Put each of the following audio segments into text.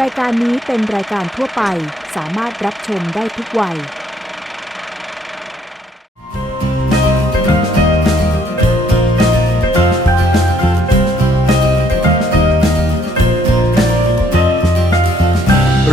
รายการนี้เป็นรายการทั่วไปสามารถรับชมได้ทุกวัย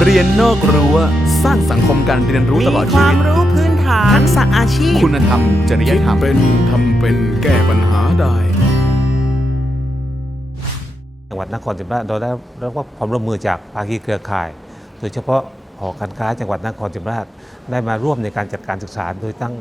เรียนนอกรั้วสร้างสังคมการเรียนรู้ตลอดมีคชีวาวิมตรู้พื้นฐานทักษะอาชีพ คุณธรรม จริยคิดธรรม เป็นทำเป็นแก้ปัญหาได้จังห วัดนครศรีธรรมราชเราได้รับว่าความร่วมมือจากภาคีเครือข่าย โดยเฉพาะหอการค้าจังหวัดนครศรีธรรมราชได้มาร่วมในการจัดการศึกษา โดยตั้ง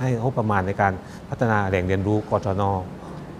ให้งบประมาณในการพัฒนาแหล่งเรียนรู้กศน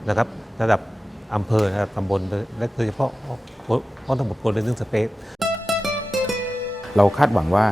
นะครับระดับอำเภอระดับตำบลและโดยเฉพาะห้องสมุดโกลเด้นสเปซเราคาดหวังว่า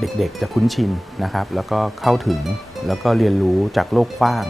เด็กๆจะคุ้นชินนะครับแล้วก็เข้าถึงแล้วก็เรียนรู้จากโลกกว้าง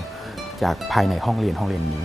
จากภายในห้องเรียนห้องเรียนนี้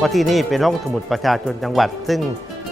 เพราะที่นี่เป็นห้องสมุดประชาชนจังหวัด ซึ่ง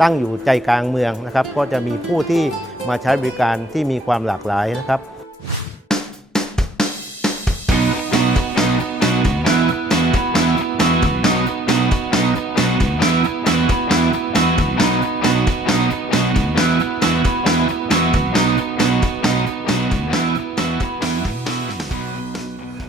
ตั้งอยู่ใจกลางเมืองนะครับ ก็จะมีผู้ที่มาใช้บริการที่มีความหลากหลายนะครับ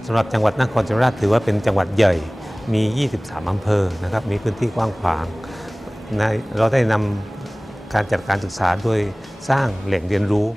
สำหรับจังหวัดนครศรีธรรมราชถือว่าเป็นจังหวัดใหญ่ มี 23 อำเภอนะครับ มีพื้นที่กว้างขวางในเราได้นำการจัดการศึกษาโดยสร้างแหล่งเรียนรู้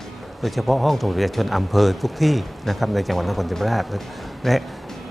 โดยเฉพาะห้องสมุดประชาชนอำเภอทุกที่นะครับในจังหวัดนครศรีธรรมราช และ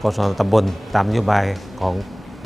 กศนตำบลตามนโยบายของ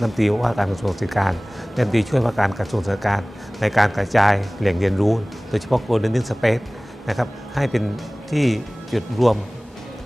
รัฐมนตรีว่าการกระทรวงศึกษาธิการรัฐมนตีช่วยว่าการกระทรวงศึกษาธิการในการกระจายแหล่งเรียนรู้ โดยเฉพาะ Golden Learning Space นะครับให้เป็นที่จุดรวม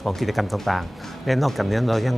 ของกิจกรรมต่างๆ และนอกจากนี้เรายัง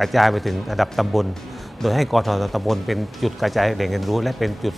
กระจายไปถึงระดับตำบล โดยให้กศนตำบลเป็นจุดกระจายแหล่งเรียนรู้ และเป็นจุด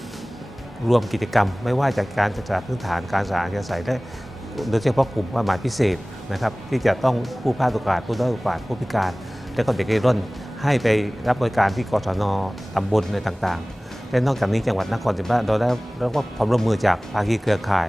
รวมกิจกรรม ไม่ว่าจากการศึกษาพื้นฐานการสาอาศัยและโดยเฉพาะกลุ่มเป้าหมายพิเศษนะครับที่จะต้องผู้พลาดโอกาสผู้ด้อยโอกาสผู้พิการ และก็เด็กเร่ร่อนให้ไปรับบริการที่กศนตำบลในต่างๆ และนอกจากนี้จังหวัดนครศรีธรรมราชเราได้รับว่าความร่วมมือจากภาคีเครือข่าย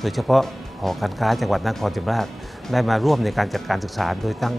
โดยเฉพาะหอการค้าจังหวัดนครศรีธรรมราชได้มาร่วมในการจัดการศึกษาโดยตั้ง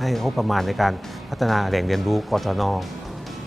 ให้งบประมาณในการพัฒนาแหล่งเรียนรู้กศน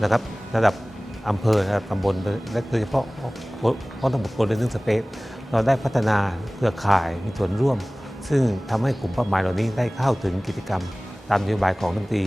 นะครับ ระดับอำเภอระดับตำบลและโดยเฉพาะห้องสมุดโกลเด้นสเปซเราได้พัฒนาเครือข่ายมีส่วนร่วม ซึ่งทำให้กลุ่มเป้าหมายเหล่านี้ได้เข้าถึงกิจกรรม ตามนโยบายของรัฐมนตรี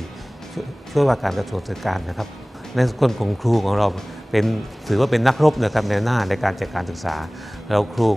ช่วยว่าการกระทรวงศึกษาธิการนะครับ ในส่วนของครูของเราเป็นถือว่าเป็นนักรบนะครับในหน้าในการจัดการศึกษา เราครู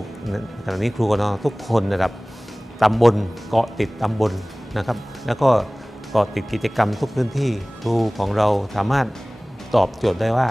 ขณะนี้ครูกนทุกคนนะครับตำบลเกาะติดตำบลนะครับ แล้วก็ กาะติดกิจกรรมทุกพื้นที่ครูของเราสามารถตอบโจทย์ได้ว่า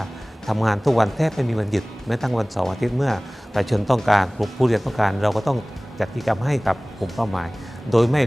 ทำงานทุกวันแทบไม่มีวันหยุดแม้ทั้งวันเสาร์อาทิตย์เมื่อประชาชนต้องการกลุ่มผู้เรียนต้องการ เราก็ต้องจัดกิจกรรมให้กับกลุ่มเป้าหมาย โดยไม่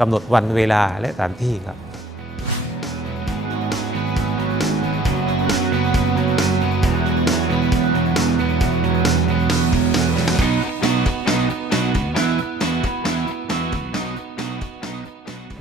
กำหนดวันเวลาและสถานที่ครับ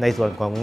ในส่วนของ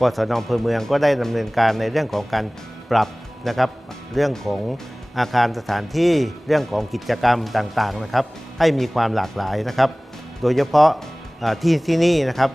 กศนอำเภอเมืองก็ได้ดำเนินการในเรื่องของการปรับนะครับเรื่องของอาคารสถานที่เรื่องของกิจกรรมต่างๆนะครับ ให้มีความหลากหลายนะครับ โดยเฉพาะที่ที่นี่นะครับ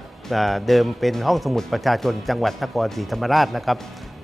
เดิมเป็นห้องสมุดประชาชนจังหวัดนครศรีธรรมราชนะครับ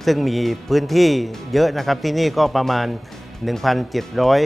ซึ่งมีพื้นที่เยอะนะครับที่นี่ก็ประมาณ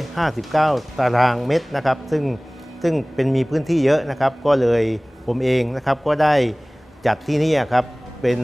1,759 ตารางเมตรนะครับ ซึ่งซึ่งเป็นมีพื้นที่เยอะนะครับ ก็เลยผมเองนะครับก็ได้จัดที่นี่ครับ เป็น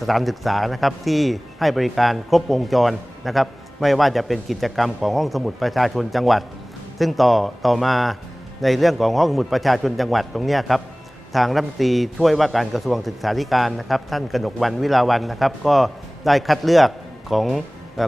สถานศึกษานะครับที่ให้บริการครบวงจรนะครับ ไม่ว่าจะเป็นกิจกรรมของห้องสมุดประชาชนจังหวัด ซึ่งต่อต่อมาในเรื่องของห้องสมุดประชาชนจังหวัดตรงนี้ครับทางรัฐมนตรีช่วยว่าการกระทรวงศึกษาธิการนะครับ ท่านกนกวันวิลาวันนะครับ ก็ได้คัดเลือกของ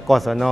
กศน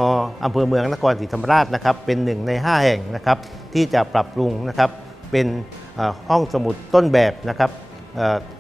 อำเภอเมืองนครศรีธรรมราชนะครับ เป็นหนึ่งใน 5 แห่งนะครับ ที่จะปรับปรุงนะครับเป็นห้องสมุดต้นแบบนะครับ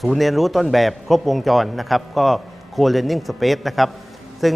ศูนย์เรียนรู้ต้นแบบครบวงจรนะครับก็ co-learning space นะครับซึ่ง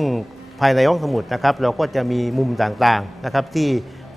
ภายในห้องสมุดนะครับเราก็จะมีมุมต่างๆนะครับที่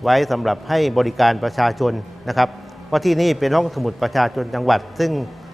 ไว้สำหรับให้บริการประชาชนนะครับเพราะที่นี่เป็นห้องสมุดประชาชนจังหวัด ซึ่ง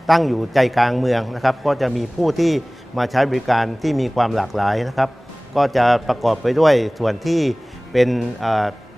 ตั้งอยู่ใจกลางเมืองนะครับ ก็จะมีผู้ที่มาใช้บริการที่มีความหลากหลายนะครับ ก็จะประกอบไปด้วยส่วนที่เป็น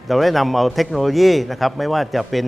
เราได้นำเอาเทคโนโลยีนะครับไม่ว่าจะเป็น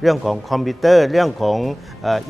เรื่องของคอมพิวเตอร์เรื่องของ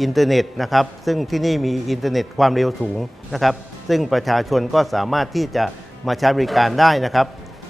อินเทอร์เน็ตนะครับซึ่งที่นี่มีอินเทอร์เน็ตความเร็วสูงนะครับซึ่งประชาชนก็สามารถที่จะมาใช้บริการได้นะครับ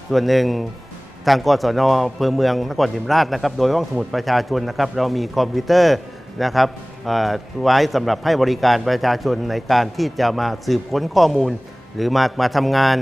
ส่วนหนึ่งทางกศนอำเภอเมืองนครศรีธรรมราชนะครับโดยห้องสมุดประชาชนนะครับ เรามีคอมพิวเตอร์นะครับไว้สำหรับให้บริการประชาชนในการที่จะมาสืบค้นข้อมูล หรือมามาทำงาน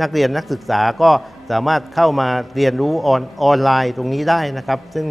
นักเรียนนักศึกษาก็สามารถเข้ามาเรียนรู้ออนออนไลน์ตรงนี้ได้นะครับ ซึ่ง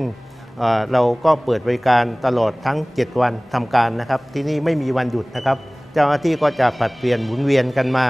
เราก็เปิดบริการตลอดทั้ง 7 วันทำการนะครับ ที่นี่ไม่มีวันหยุดนะครับ เจ้าหน้าที่ก็จะผลัดเปลี่ยนหมุนเวียนกันมา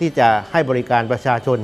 ที่จะให้บริการประชาชน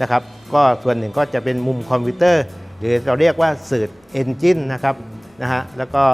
นะครับ ก็ส่วนหนึ่งก็จะเป็นมุมคอมพิวเตอร์ หรือเราเรียกว่าสื่อเอนจินนะครับนะฮะแล้วก็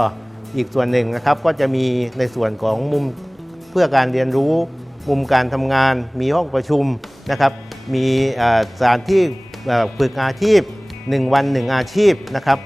อีกส่วนหนึ่งนะครับก็จะมีในส่วนของมุมเพื่อการเรียนรู้ มุมการทำงาน มีห้องประชุมนะครับ มีสถานที่ฝึกอาชีพ 1 วัน 1 อาชีพนะครับ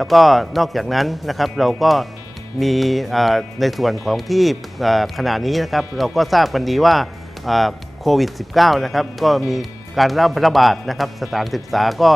แล้วก็นอกจากนั้นนะครับเราก็มีในส่วนของที่ขณะนี้นะครับเราก็ทราบกันดีว่าโควิด -19 นะครับก็มีการระบาดนะครับสถานศึกษาก็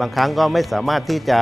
บางครั้งก็ไม่สามารถที่จะ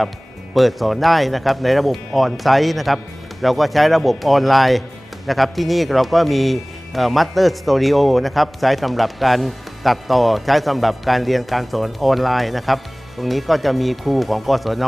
เปิดสอนได้นะครับในระบบออนไซต์นะครับเราก็ใช้ระบบออนไลน์นะครับที่นี่เราก็มีมัตเตอร์สตูดิโอนะครับใช้สำหรับการตัดต่อใช้สำหรับการเรียนการสอนออนไลน์นะครับ ตรงนี้ก็จะมีครูของกศน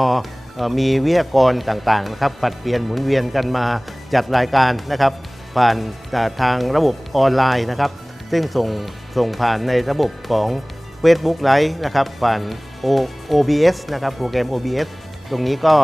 มีวิทยากรต่างๆนะครับปัดเปลี่ยนหมุนเวียนกันมาจัดรายการนะครับ ผ่านทางระบบออนไลน์นะครับ ซึ่งส่งส่งผ่านในระบบของ Facebook Live นะครับผ่าน OBS นะครับโปรแกรม OBS ตรงนี้ก็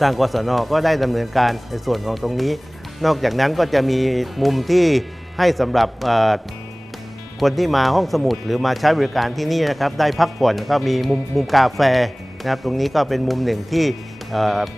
ทางกศนก็ได้ดำเนินการในส่วนของตรงนี้ นอกจากนั้นก็จะมีมุมที่ให้สำหรับคนที่มาห้องสมุดหรือมาใช้บริการที่นี่นะครับ ได้พักผ่อนก็มีมุมมุมกาแฟ นะครับตรงนี้ก็เป็นมุมหนึ่งที่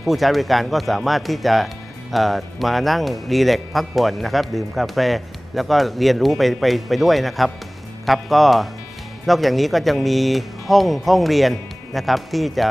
ผู้ใช้บริการก็สามารถที่จะมานั่งรีแลกพักผ่อนนะครับดื่มกาแฟแล้วก็เรียนรู้ไปไปไปด้วยนะครับครับก็นอกจากนี้ก็ยังมีห้องห้องเรียนนะครับที่จะ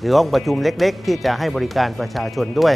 หรือห้องประชุมเล็ก ๆ ที่จะให้บริการประชาชนด้วย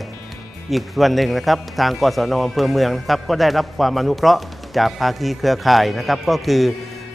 อีกส่วนหนึ่งนะครับ ทางกศนอำเภอเมืองนะครับก็ได้รับความอนุเคราะห์จากภาคีเครือข่ายนะครับ ก็คือ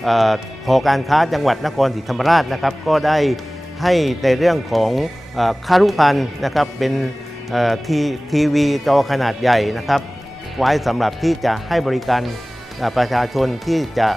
เออหอการค้าจังหวัดนครศรีธรรมราชนะครับ ก็ได้ ให้ในเรื่องของคารุพันธ์นะครับเป็นทีทีวีจอขนาดใหญ่นะครับ ไว้สำหรับที่จะให้บริการประชาชนที่จะ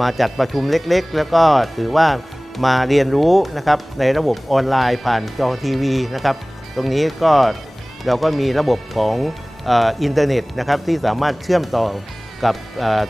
มาจัดประชุมเล็กๆ แล้วก็ถือว่ามาเรียนรู้นะครับในระบบออนไลน์ผ่านจอทีวีนะครับตรงนี้ก็เราก็มีระบบของอินเทอร์เน็ตนะครับที่สามารถเชื่อมต่อกับ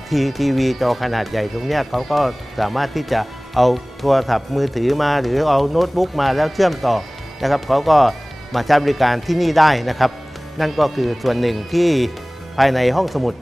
ทีทีวีจอขนาดใหญ่ตรงนี้เขาก็สามารถที่จะ เอาโทรศัพท์มือถือมา หรือเอาโน้ตบุ๊กมาแล้วเชื่อมต่อนะครับเขาก็มาใช้บริการที่นี่ได้นะครับ นั่นก็คือส่วนหนึ่งที่ภายในห้องสมุด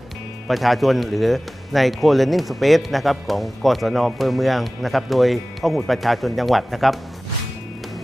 ประชาชนหรือใน co-learning space นะครับของกศนอำเภอเมืองนะครับโดยห้องสมุดประชาชนจังหวัดนะครับ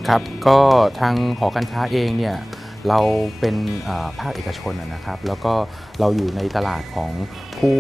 ครับก็ทางหอการค้าเองเนี่ยเราเป็นภาคเอกชนนะครับ แล้วก็เราอยู่ในตลาดของผู้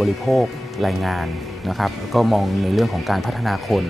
บริโภคแรงงาน นะครับก็มองในเรื่องของการพัฒนาคน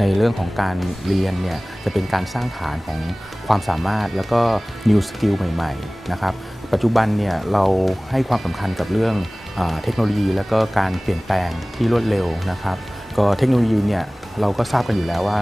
ในเรื่องของการเรียนเนี่ยจะเป็นการสร้างฐานของความสามารถแล้วก็ new skill ใหม่ๆนะครับปัจจุบันเนี่ยเราให้ความสำคัญกับเรื่องอเทคโนโลยี แล้วก็การเปลี่ยนแปลงที่รวดเร็วนะครับก็เทคโนโลยีเนี่ยเราก็ทราบกันอยู่แล้วว่า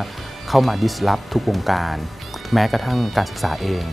เข้ามา disrupt ทุกวงการ แม้กระทั่งการศึกษาเอง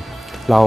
เรา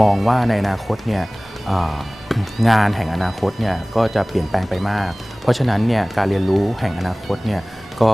มองว่าในอนาคตเนี่ยงานแห่งอนาคตเนี่ยก็จะเปลี่ยนแปลงไปมาก ราะฉะนั้นเนี่ยการเรียนรู้แห่งอนาคตเนี่ยก็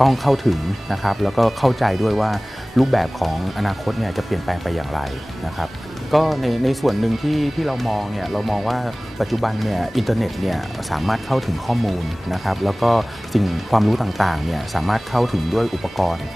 ต้องเข้าถึงนะครับแล้วก็เข้าใจด้วยว่ารูปแบบของอนาคตเนี่ยจะเปลี่ยนแปลงไปอย่างไรนะครับก็ในในส่วนหนึ่งที่ที่เรามองเนี่ยเรามองว่าปัจจุบันเนี่ยอินเทอร์เน็ตเนี่ยสามารถเข้าถึงข้อมูลนะครับแล้วก็สิ่งความรู้ต่างๆเนี่ยสามารถเข้าถึงด้วยอุปกรณ์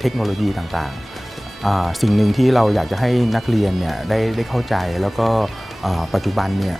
เทคโนโลยีต่างๆ สิ่งหนึ่งที่เราอยากจะให้นักเรียนเนี่ยได้ได้เข้าใจแล้วก็ปัจจุบันเนี่ย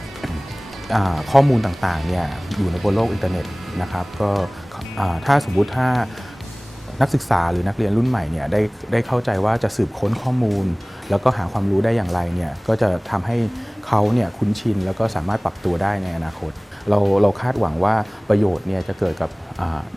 ข้อมูลต่างๆเนี่ยอยู่ในบนโลกอินเทอร์เน็ตนะครับก็ถ้าสมมุติถ้านักศึกษาหรือนักเรียนรุ่นใหม่เนี่ยได้ได้เข้าใจว่าจะสืบค้นข้อมูล แล้วก็หาความรู้ได้อย่างไรเนี่ยก็จะทำให้เขาเนี่ยคุ้นชินแล้วก็สามารถปรับตัวได้ในอนาคต เราเราคาดหวังว่าประโยชน์เนี่ยจะเกิดกับ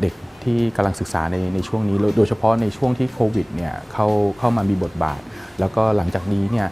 เด็กที่กำลังศึกษาในในช่วงนี้ โดยเฉพาะในช่วงที่โควิดเนี่ยเข้าเข้ามามีบทบาท แล้วก็หลังจากนี้เนี่ย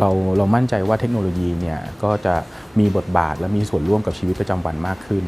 เราเรามั่นใจว่าเทคโนโลยีเนี่ยก็จะมีบทบาทและมีส่วนร่วมกับชีวิตประจำวันมากขึ้น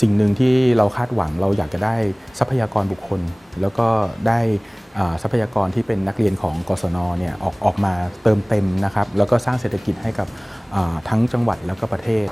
สิ่งหนึ่งที่เราคาดหวังเราอยากจะได้ทรัพยากรบุคคล แล้วก็ได้ทรัพยากรที่เป็นนักเรียนของกศนเนี่ยออกออกมาเติมเต็มนะครับแล้วก็สร้างเศรษฐกิจให้กับทั้งจังหวัดแล้วก็ประเทศ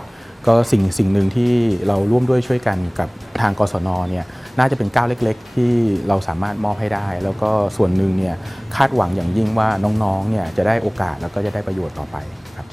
ก็สิ่งสิ่งหนึ่งที่เราร่วมด้วยช่วยกันกับทางกศนเนี่ย น่าจะเป็นก้าวเล็ก ๆ ที่เราสามารถมอบให้ได้ แล้วก็ส่วนหนึ่งเนี่ยคาดหวังอย่างยิ่งว่าน้องๆเนี่ยจะได้โอกาสแล้วก็จะได้ประโยชน์ต่อไปครับ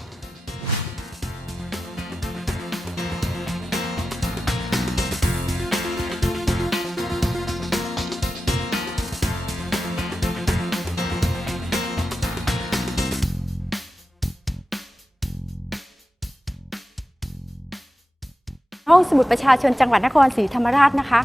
ห้องสมุดประชาชนจังหวัดนครศรีธรรมราชนะคะ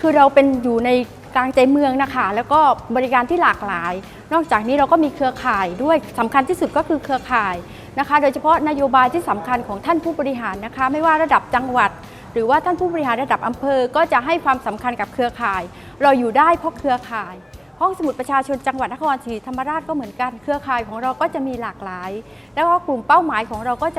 คือเราเป็นอยู่ในกลางใจเมืองนะคะ แล้วก็บริการที่หลากหลาย นอกจากนี้เราก็มีเครือข่ายด้วยสำคัญที่สุดก็คือเครือข่ายนะคะ โดยเฉพาะนโยบายที่สำคัญของท่านผู้บริหารนะคะ ไม่ว่าระดับจังหวัด หรือว่าท่านผู้บริหารระดับอำเภอ ก็จะให้ความสำคัญกับเครือข่าย เราอยู่ได้เพราะเครือข่าย ห้องสมุดประชาชนจังหวัดนครศรีธรรมราชก็เหมือนกันเครือข่ายของเราก็จะมีหลากหลาย แล้วก็กลุ่มเป้าหมายของเราก็จ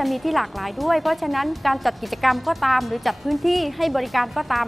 ะมีที่หลากหลายด้วย เพราะฉะนั้นการจัดกิจกรรมก็ตาม หรือจัดพื้นที่ให้บริการก็ตาม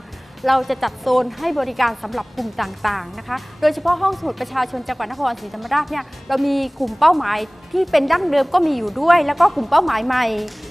เราจะจัดโซนให้บริการสำหรับกลุ่มต่างๆนะคะ โดยเฉพาะห้องสมุดประชาชนจังหวัดนครศรีธรรมราชเนี่ยเรามีกลุ่มเป้าหมายที่เป็นดั้งเดิมก็มีอยู่ด้วย แล้วก็กลุ่มเป้าหมายใหม่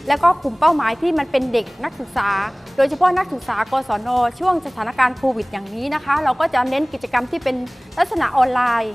แล้วก็กลุ่มเป้าหมายที่มันเป็นเด็กนักศึกษา โดยเฉพาะนักศึกษากศนช่วงสถานการณ์โควิดอย่างนี้นะคะ เราก็จะเน้นกิจกรรมที่เป็นลักษณะออนไลน์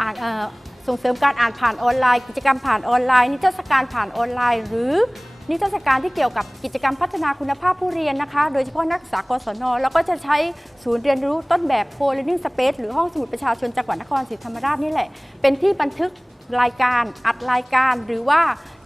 อ่านส่งเสริมการอ่านผ่านออนไลน์ กิจกรรมผ่านออนไลน์ นิทรรศการผ่านออนไลน์ หรือ นิทรรศการที่เกี่ยวกับกิจกรรมพัฒนาคุณภาพผู้เรียนนะคะ โดยเฉพาะนักศึกษากศนเราก็จะใช้ศูนย์เรียนรู้ต้นแบบ co-learning space หรือห้องสมุดประชาชนจังหวัดนครศรีธรรมราชนี่แหละ เป็นที่บันทึกรายการอัดรายการหรือว่า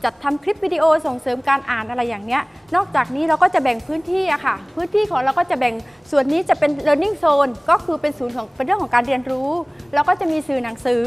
จัดทำคลิปวิดีโอส่งเสริมการอ่านอะไรอย่างเนี้ย นอกจากนี้เราก็จะแบ่งพื้นที่อะค่ะ พื้นที่ของเราก็จะแบ่งส่วนนี้จะเป็น learning zone ก็คือเป็นศูนย์ของเป็นเรื่องของการเรียนรู้ แล้วก็จะมีสื่อหนังสือ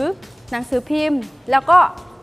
หนังสือพิมพ์ แล้วก็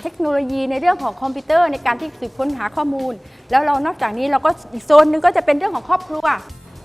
ทคโนโลยีในเรื่องของคอมพิวเตอร์ในการที่สืบค้นหาข้อมูล แล้วเรานอกจากนี้เราก็อีกโซนหนึงก็จะเป็นเรื่องของครอบครัว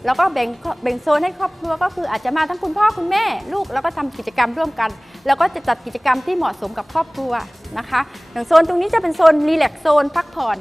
แล้วก็แบ่งแบ่งโซนให้ครอบครัวก็คืออาจจะมาทั้งคุณพ่อคุณแม่ลูกแล้วก็ทำกิจกรรมร่วมกัน แล้วก็จะจัดกิจกรรมที่เหมาะสมกับครอบครัวนะคะอย่างโซนตรงนี้จะเป็นโซนรีแลกโซนพักผ่อน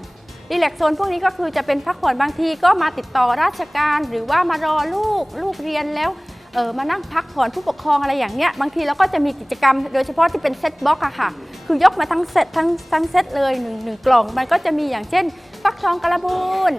รีแลกโซนพวกนี้ก็คือจะเป็นพักผ่อนบางทีก็มาติดต่อราชการ หรือว่ามารอลูกลูกเรียนแล้วเออมานั่งพักผ่อนผู้ปกครองอะไรอย่างเนี้ยบางทีเราก็จะมีกิจกรรมโดยเฉพาะที่เป็นเซตบ็อกอะค่ะ คือยกมาทั้งเซตทั้งทั้งเซตเลยหนึ่งหนึ่งกล่อง มันก็จะมีอย่างเช่นฟักทองกระบูน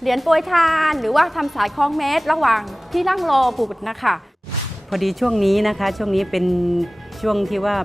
เหรียญโปรยทาน หรือว่าทำสายคล้องเมตรระหว่างที่นั่งรอบุตรนะคะพอดีช่วงนี้นะคะ ช่วงนี้เป็นช่วงที่ว่า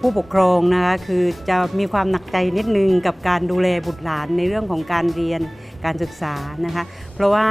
ผู้ปกครองนะคะคือจะมีความหนักใจนิดนึงกับการดูแลบุตรหลานในเรื่องของการเรียนการศึกษานะคะ เพราะว่า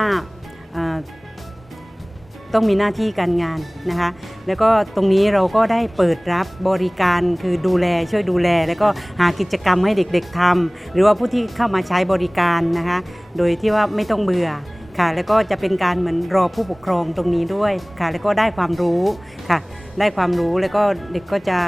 ต้องมีหน้าที่การงานนะคะ แล้วก็ตรงนี้เราก็ได้เปิดรับบริการคือดูแลช่วยดูแล แล้วก็หากิจกรรมให้เด็กๆทำหรือว่าผู้ที่เข้ามาใช้บริการนะคะ โดยที่ว่าไม่ต้องเบื่อค่ะ แล้วก็จะเป็นการเหมือนรอผู้ปกครองตรงนี้ด้วยค่ะ แล้วก็ได้ความรู้ค่ะ ได้ความรู้แล้วก็เด็กก็จะ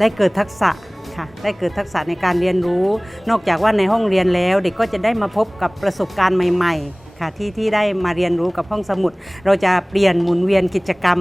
ได้เกิดทักษะค่ะได้เกิดทักษะในการเรียนรู้ นอกจากว่าในห้องเรียนแล้ว เด็กก็จะได้มาพบกับประสบการณ์ใหม่ ๆ ค่ะที่ที่ได้มาเรียนรู้กับห้องสมุด เราจะเปลี่ยนหมุนเวียนกิจกรรม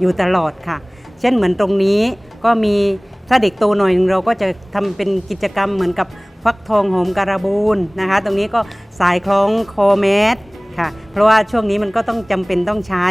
อยู่ตลอดค่ะ เช่นเหมือนตรงนี้ก็มีถ้าเด็กโตหน่อยเราก็จะทำเป็นกิจกรรมเหมือนกับฟักทองหอมการบูนนะคะ ตรงนี้ก็สายคล้องคอแมส ค่ะ เพราะว่าช่วงนี้มันก็ต้องจำเป็นต้องใช้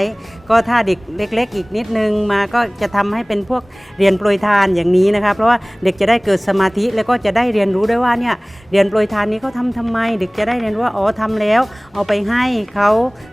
ก็ถ้าเด็กเล็ก ๆ อีกนิดนึงมาก็จะทำให้เป็นพวกเรียนโปรยทานอย่างนี้นะคะ เพราะว่าเด็กจะได้เกิดสมาธิแล้วก็จะได้เรียนรู้ด้วยว่าเนี่ยเรียนโปรยทานนี้เขาทำทำไม เด็กจะได้เรียนรู้ว่าอ๋อทำแล้ว เอาไปให้เขา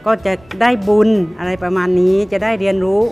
ก็จะได้บุญอะไรประมาณนี้จะได้เรียนรู้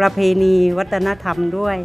ประเพณีวัฒนธรรมด้วย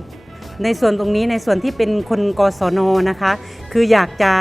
ในส่วนตรงนี้ในส่วนที่เป็นคนกศนนะคะ คืออยากจะ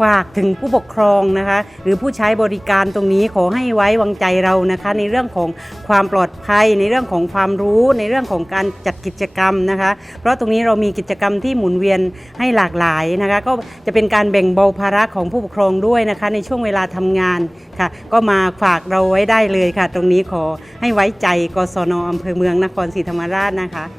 ฝากถึงผู้ปกครองนะคะ หรือผู้ใช้บริการตรงนี้ขอให้ไว้วางใจเรานะคะ ในเรื่องของความปลอดภัย ในเรื่องของความรู้ ในเรื่องของการจัดกิจกรรมนะคะ เพราะตรงนี้เรามีกิจกรรมที่หมุนเวียนให้หลากหลายนะคะ ก็จะเป็นการแบ่งเบาภาระของผู้ปกครองด้วยนะคะ ในช่วงเวลาทำงานค่ะ ก็มาฝากเราไว้ได้เลยค่ะ ตรงนี้ขอให้ไว้ใจกศนอำเภอเมืองนครศรีธรรมราชนะคะ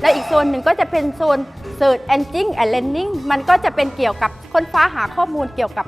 และอีกโซนหนึ่งก็จะเป็นโซน Search Engine and Learning มันก็จะเป็นเกี่ยวกับค้นฟ้าหาข้อมูลเกี่ยวกับ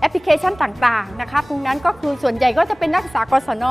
แอปพลิเคชันต่างๆนะคะตรงนั้นก็คือส่วนใหญ่ก็จะเป็นนักศึกษากศน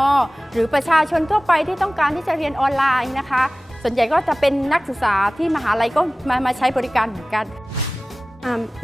หรือประชาชนทั่วไปที่ต้องการที่จะเรียนออนไลน์นะคะ ส่วนใหญ่ก็จะเป็นนักศึกษาที่มหาลัยก็มามาใช้บริการเหมือนกัน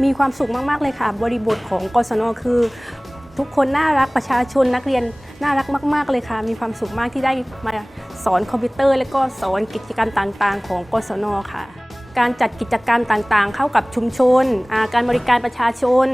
มีความสุขมาก ๆ เลยค่ะ บริบทของกศนคือ ทุกคนน่ารักประชาชนนักเรียนน่ารักมาก ๆ เลยค่ะ มีความสุขมากที่ได้มาสอนคอมพิวเตอร์ และก็สอนกิจกรรมต่างๆ ของกศนค่ะ การจัดกิจกรรมต่างๆ เข้ากับชุมชนาการบริการประชาชน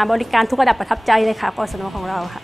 าบริการทุกระดับประทับใจเลยค่ะกศนของเราค่ะ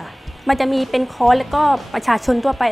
มันจะมีเป็นคอร์สแล้วก็ประชาชนทั่วไป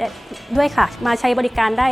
ด้วยค่ะ มาใช้บริการได้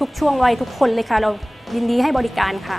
ทุกช่วงวัยทุกคนเลยค่ะ เรายินดีให้บริการค่ะ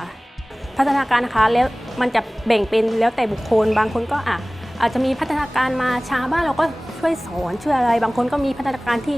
พัฒนาการนะคะแล้วมันจะแบ่งเป็นแล้วแต่บุคคลบางคนก็อะ อาจจะมีพัฒนาการมาช้าบ้างเราก็ช่วยสอนช่วยอะไร บางคนก็มีพัฒนาการที่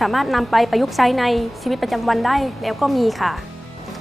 สามารถนำไปประยุกต์ใช้ในชีวิตประจำวันได้แล้วก็มีค่ะ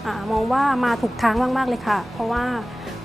อมองว่ามาถูกทางมากๆเลยค่ะ เพราะว่า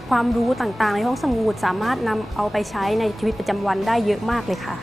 ความรู้ต่างๆ ในห้องสมุดสามารถนำเอาไปใช้ในชีวิตประจำวันได้เยอะมากเลยค่ะ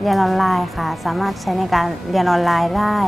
เรียนออนไลน์ค่ะ สามารถใช้ในการเรียนออนไลน์ได้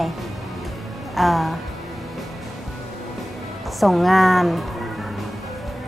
ส่งงาน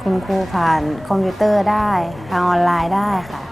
คุณครูผ่านคอมพิวเตอร์ได้ทางออนไลน์ได้ค่ะ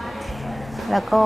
แล้วก็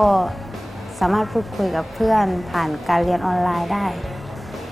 สามารถพูดคุยกับเพื่อนผ่านการเรียนออนไลน์ได้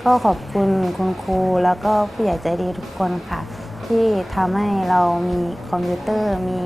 ก็ขอบคุณคุณครูแล้วก็ผู้ใหญ่ใจดีทุกคนค่ะ ที่ทำให้เรามีคอมพิวเตอร์มี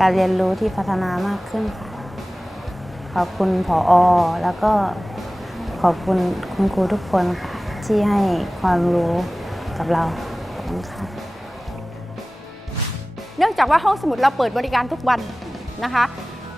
การเรียนรู้ที่พัฒนามากขึ้นค่ะ ขอบคุณผออแล้วก็ขอบคุณคุณครูทุกคนค่ะที่ให้ความรู้กับเราขอบคุณค่ะ เนื่องจากว่าห้องสมุดเราเปิดบริการทุกวันนะคะ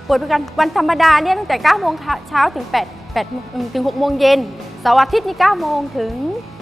เปิดบริการวันธรรมดาเนี่ยตั้งแต่9โมงเช้าถึง8 8ถึง6โมงเย็นเสาร์อาทิตย์นี่9โมงถึง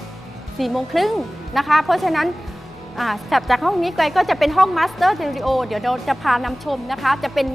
4โมงครึ่งนะคะ เพราะฉะนั้นอ่าถัดจากห้องนี้ไปก็จะเป็นห้องมาสเตอร์ s ตูดิโอเดี๋ยวเราจะพานำชมนะคะ จะเป็น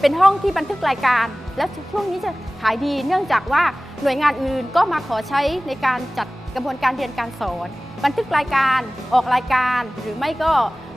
เป็นห้องที่บันทึกรายการ และช่วงนี้จะขายดีเนื่องจากว่าหน่วยงานอื่นก็มาขอใช้ในการจัดกระบวนการเรียนการสอน บันทึกรายการออกรายการหรือไม่ก็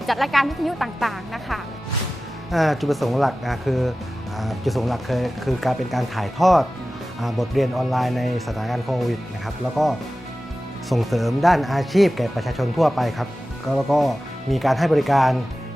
จัดรายการวิทยุต่างๆนะคะอ่าจุดประสงค์หลักนะคือจุดประสงค์หลักคือคือการเป็นการถ่ายทอดอบทเรียนออนไลน์ในสถานการณ์โควิดนะครับแล้วก็ส่งเสริมด้านอาชีพแก่ประชาชนทั่วไปครับก็แล้วก็มีการให้บริการ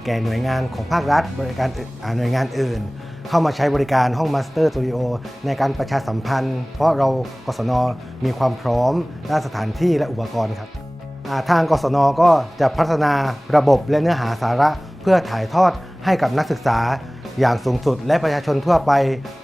แก่หน่วยงานของภาครัฐ บริการอ่าหน่วยงานอื่น เข้ามาใช้บริการห้องมาสเตอร์สตูดิโอในการประชาสัมพันธ์ เพราะเรากศนมีความพร้อมด้านสถานที่และอุปกรณ์ครับ ทางกศนก็จะพัฒนาระบบและเนื้อหาสาระเพื่อถ่ายทอดให้กับนักศึกษาอย่างสูงสุดและประชาชนทั่วไป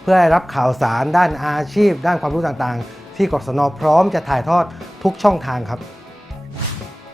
เพื่อให้รับข่าวสารด้านอาชีพ ด้านความรู้ต่างๆ ที่กศนพร้อมจะถ่ายทอดทุกช่องทางครับ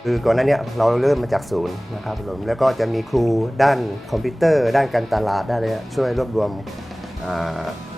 คือก่อนหน้านี้เราเริ่มมาจากศูนย์นะครับผมแล้วก็จะมีครูด้านคอมพิวเตอร์ ด้านการตลาดด้านอะไรช่วยรวบรวม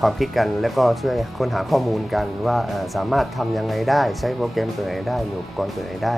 ความคิดกัน แล้วก็ช่วยค้นหาข้อมูลกันว่าสามารถทำยังไงได้ ใช้โปรแกรมตัวไหนได้มีอุปกรณ์ตัวไหนได้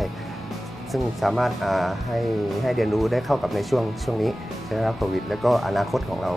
ซึ่งสามารถให้ให้เรียนรู้ได้เข้ากับในช่วงช่วงนี้ใช่ไหมครับโควิด แล้วก็อนาคตของเรา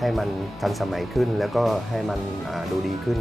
ให้มันทันสมัยขึ้น แล้วก็ให้มันดูดีขึ้น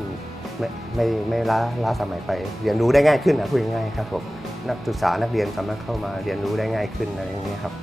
ไม่ไม่ไม่ล้าล้าสมัยไป เรียนรู้ได้ง่ายขึ้นนะพูดง่ายครับผมนักศึกษานักเรียนสามารถเข้ามาเรียนรู้ได้ง่ายขึ้นอะไรอย่างเงี้ยครับ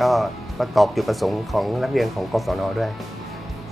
ก็ก็ตอบจุดประสงค์ของนักเรียนของกศนด้วย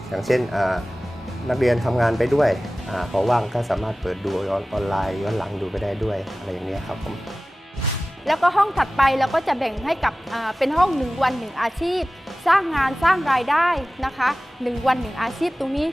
อย่างเช่นนักเรียนทำงานไปด้วยอพอว่างก็สามารถเปิดดูออนออนไลน์ย้อนหลังดูไปได้ด้วยอะไรอย่างเงี้ยครับผม แล้วก็ห้องถัดไปเราก็จะแบ่งให้กับเป็นห้องหนึ่งวันหนึ่งอาชีพ สร้างงานสร้างรายได้นะคะหนึ่งวันหนึ่งอาชีพตรงนี้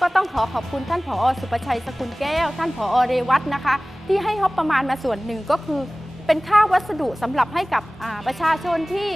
ก็ต้องขอขอบคุณท่านผอสุประชัยสกุลแก้ว ท่านผอเรวัตนะคะ ที่ให้งบประมาณมาส่วนหนึ่งก็คือ เป็นค่าวัสดุสำหรับให้กับประชาชนที่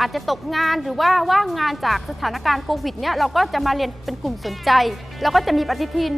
อาจจะตกงานหรือว่าว่างงานจากสถานการณ์โควิดเนี่ยเราก็จะมาเรียนเป็นกลุ่มสนใจ เราก็จะมีปฏิทิน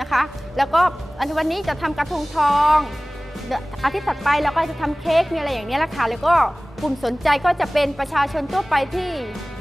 นะคะ แล้วก็อันวันนี้จะทำกระทงทอง อาทิตย์ถัดไปเราก็จะทำเค้กมีอะไรอย่างนี้แหละค่ะแล้วก็กลุ่มสนใจก็จะเป็นประชาชนทั่วไปที่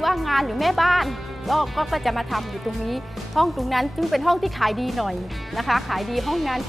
ว่างงานหรือแม่บ้านก็ก็ก็จะมาทำอยู่ตรงนี้ ห้องตรงนั้นซึ่งเป็นห้องที่ขายดีหน่อยนะคะ ขายดีห้องนั้น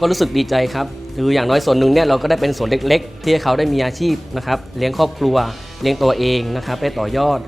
ก็รู้สึกดีใจครับคืออย่างน้อยส่วนหนึ่งเนี่ยเราก็ได้เป็นส่วนเล็ก ๆ ที่เขาได้มีอาชีพนะครับเลี้ยงครอบครัวเลี้ยงตัวเองนะครับได้ต่อยอด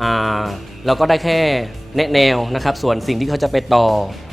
อ่าเราก็ได้แค่แนะแนวนะครับ ส่วนสิ่งที่เขาจะไปต่อ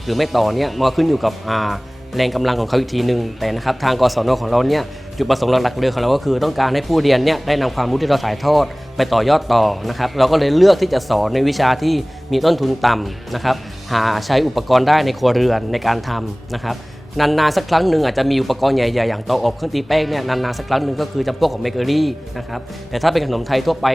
หรือไม่ต่อเนี่ยมันขึ้นอยู่กับอ่า แรงกำลังของเขาอีกทีหนึ่งแต่นะครับทางกศนของเราเนี่ยจุดประสงค์หลักๆเลยของเราก็คือ ต้องการให้ผู้เรียนเนี่ยได้นำความรู้ที่เราถ่ายทอดไปต่อยอดต่อนะครับเราก็เลยเลือกที่จะสอนในวิชาที่มีต้นทุนต่ำนะครับหาใช้อุปกรณ์ได้ในครัวเรือนในการทำนะครับนานๆสักครั้งหนึ่งอาจจะมีอุปกรณ์ใหญ่ๆอย่างเตาอบเครื่องตีแป้งเนี่ยนานๆสักครั้งหนึ่งก็คือจำพวกของเบเกอรี่นะครับแต่ถ้าเป็นขนมไทยทั่วไป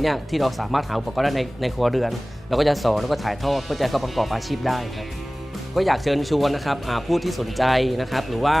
เนี่ยที่เราสามารถหาอุปกรณ์ได้ในในครัวเรือน เราก็จะสอนแล้วก็ถ่ายทอดเพื่อจะให้าประกอบอาชีพได้ครับ ก็อยากเชิญชวนนะครับผู้ที่สนใจนะครับ หรือว่า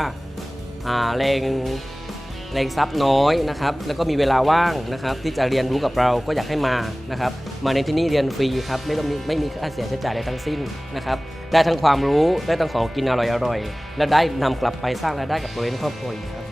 าแรงแรงทรัพย์น้อยนะครับ แล้วก็มีเวลาว่างนะครับ ที่จะเรียนรู้กับเราก็อยากให้มานะครับ มาในที่นี่เรียนฟรีครับ ไม่ต้องมีไม่มีค่าเสียใช้จ่ายใดทั้งสิ้นนะครับ ได้ทั้งความรู้ได้ทั้งของกินอร่อยๆและได้นำกลับไปสร้างรายได้กับตัวเองครอบครัวครับ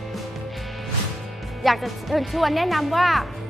อยากจะเชิญชวนแนะนำว่า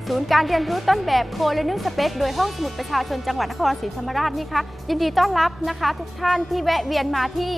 ศูนย์การเรียนรู้ต้นแบบโคเลนึงสเปซโดยห้องสมุดประชาชนจังหวัดนครศรีธรรมราชนี่คะยินดีต้อนรับนะคะ ทุกท่านที่แวะเวียนมาที่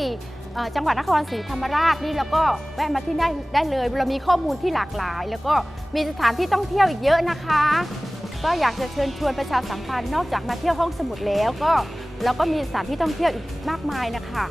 จังหวัดนครศรีธรรมราชนี่แล้วก็แวะมาที่ได้ได้เลย เรามีข้อมูลที่หลากหลาย แล้วก็มีสถานที่ท่องเที่ยวอีกเยอะนะคะ ก็อยากจะเชิญชวนประชาสัมพันธ์นอกจากมาเที่ยวห้องสมุดแล้วก็เราก็มีสถานที่ท่องเที่ยวอีกมากมายนะคะ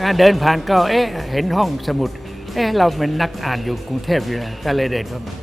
การเดินผ่านก็เอ๊ะเห็นห้องสมุดเอ๊ะเราเป็นนักอ่านอยู่กรุงเทพอยู่นะก็เลยเดินเข้ามา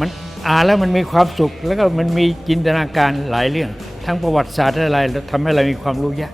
มัน อ่านแล้วมันมีความสุข แล้วก็มันมีจินตนาการหลายเรื่อง ทั้งประวัติศาสตร์อะไรแล้วทำให้เรามีความรู้เยอะ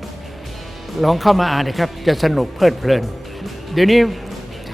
ลองเข้ามาอ่านนะครับ จะสนุกเพลิดเพลิน เดี๋ยวนี้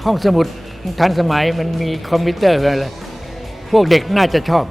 ห้องสมุดทันสมัยมันมีคอมพิวเตอร์อะไรพวกเด็กน่าจะชอบ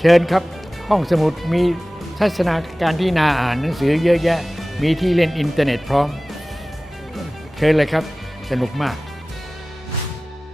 เชิญครับ ห้องสมุดมีทัศนาการที่น่าอ่านหนังสือเยอะแยะ มีที่เล่นอินเทอร์เน็ตพร้อม เชิญเลยครับ สนุกมาก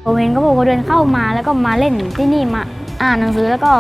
ผมเห็นเขาบอกว่าเดินเข้ามาแล้วก็มาเล่นที่นี่มา อ่านหนังสือแล้วก็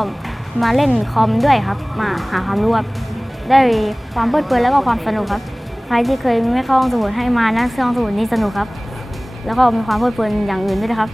มาเล่นคอมด้วยครับ มาหาความรู้ครับได้ความเพลิดเพลินแล้วก็ความสนุกครับ ใครที่เคยไม่เข้าห้องสมุดให้มานะห้องสมุดนี้สนุกครับ แล้วก็มีความเพลิดเพลินอย่างอื่นด้วยนะครับ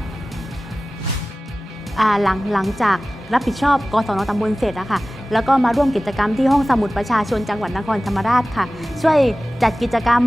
หลังหลังจากรับผิดชอบกศนตำบลเสร็จอะค่ะ แล้วก็มาร่วมกิจกรรมที่ห้องสมุดประชาชนจังหวัดนครธรรมราชค่ะ ช่วยจัดกิจกรรม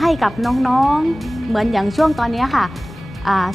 ให้กับน้องๆ เหมือนอย่างช่วงตอนนี้ค่ะ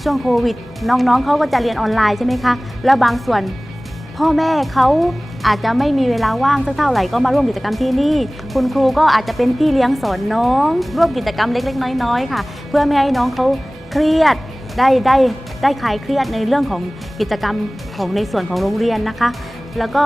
ช่วงโควิด น้องๆเขาก็จะเรียนออนไลน์ใช่ไหมคะ แล้วบางส่วน พ่อแม่เขาอาจจะไม่มีเวลาว่างสักเท่าไหร่ก็มาร่วมกิจกรรมที่นี่ คุณครูก็อาจจะเป็นพี่เลี้ยงสอนน้อง ร่วมกิจกรรมเล็ก ๆ น้อยๆค่ะ เพื่อไม่ให้น้องเขาเครียดได้ได้ได้คลายเครียดในเรื่องของกิจกรรมของในส่วนของโรงเรียนนะคะ แล้วก็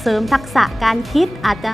เสริมทักษะการคิดอาจจะ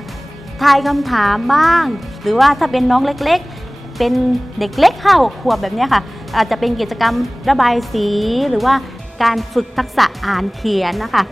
ทายคำถามบ้าง หรือว่าถ้าเป็นน้องเล็กๆ เป็นเด็กเล็กห้าหกขวบแบบนี้ค่ะ อาจจะเป็นกิจกรรมระบายสีหรือว่าการฝึกทักษะอ่านเขียนนะคะ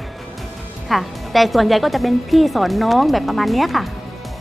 ค่ะ แต่ส่วนใหญ่ก็จะเป็นพี่สอนน้องแบบประมาณนี้ค่ะ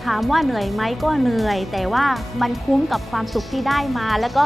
ถามว่าเหนื่อยไหมก็เหนื่อย แต่ว่ามันคุ้มกับความสุขที่ได้มา แล้วก็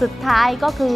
สุดท้ายก็คือ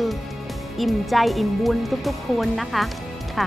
อิ่มใจอิ่มบุญทุกๆคนนะคะค่ะ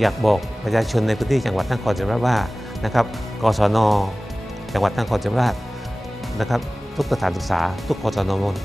อยากบอกประชาชนในพื้นที่จังหวัดนครศรีธรรมราชว่านะครับกศนจังหวัดนครศรีธรรมราชนะครับ ทุกสถานศึกษา ทุกกศนมน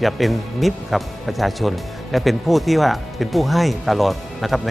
อย่าเป็นมิตรกับประชาชน และเป็นผู้ที่ว่าเป็นผู้ให้ตลอดนะครับใน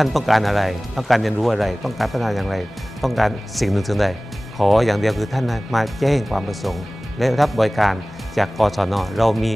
ท่านต้องการอะไร ต้องการเรียนรู้อะไร ต้องการพัฒนาอย่างไร ต้องการสิ่งหนึ่งสิ่งใด ขออย่างเดียวคือท่านมาแจ้งความประสงค์ และรับบริการจากกศนเรามี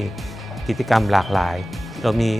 กิจกรรมหลากหลาย เรามี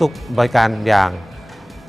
ทุกบริการอย่าง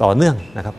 ต่อเนื่องนะครับ